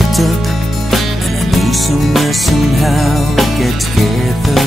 up And I knew somewhere somehow we'd get together.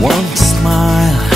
One smile,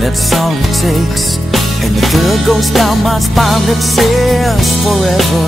that's all it takes And the girl goes down my spine that says forever.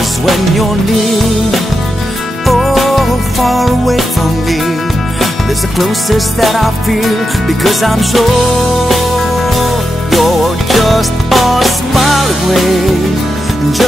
Is when you're near Oh, far away from me That's the closest that I feel Because I'm sure you're just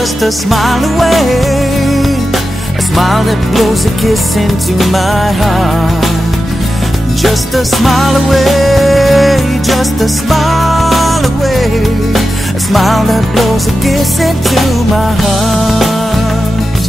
just a smile away, a smile that blows a kiss into my heart. Just a smile away, just a smile away, a smile that blows a kiss into my heart.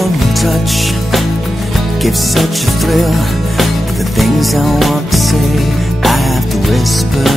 One touch gives such a thrill. The things I want to say, I have to whisper.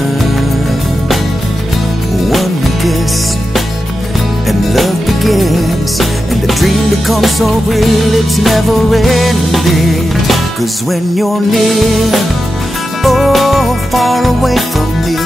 One kiss, and love begins. And the dream becomes so real, it's never ending. Cause when you're near, oh, far away from me,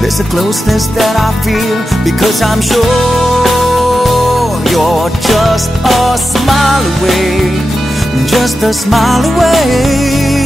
there's a closeness that I feel. Because I'm sure you're just a smile away, just a smile away.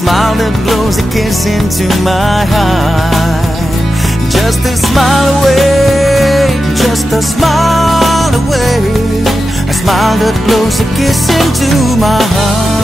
Smile that blows a kiss into my heart. Just a smile away, just a smile away. A smile that blows a kiss into my heart.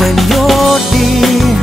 When you're near,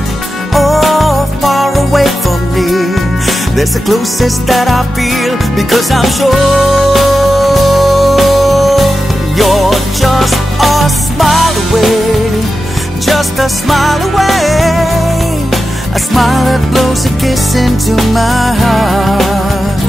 oh, far away from me, that's the closest that I feel. Because I'm sure you're just a smile away, just a smile away, a smile that blows a kiss into my heart.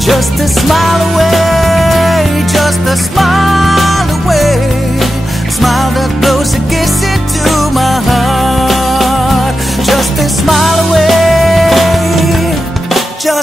Just a smile away, just a smile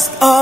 just oh,